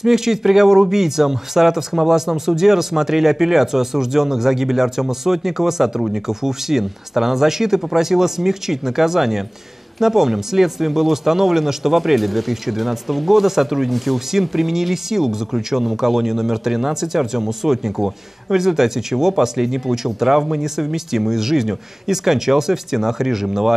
Смягчить приговор убийцам. В Саратовском областном суде рассмотрели апелляцию осужденных за гибель Артема Сотникова сотрудников УФСИН. Сторона защиты попросила смягчить наказание. Напомним, следствием было установлено, что в апреле 2012 года сотрудники УФСИН применили силу к заключенному колонии номер 13 Артему Сотникову, в результате чего последний получил травмы, несовместимые с жизнью, и скончался в стенах режимного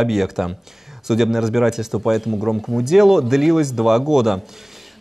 объекта. Судебное разбирательство по этому громкому делу длилось два года.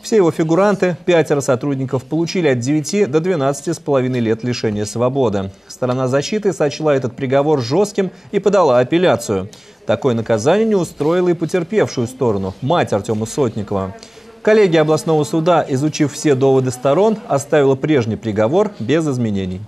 Все его фигуранты, пятеро сотрудников, получили от 9 до 12 с половиной лет лишения свободы. Сторона защиты сочла этот приговор жестким и подала апелляцию. Такое наказание не устроило и потерпевшую сторону – мать Артема Сотникова. Коллегия областного суда, изучив все доводы сторон, оставила прежний приговор без изменений.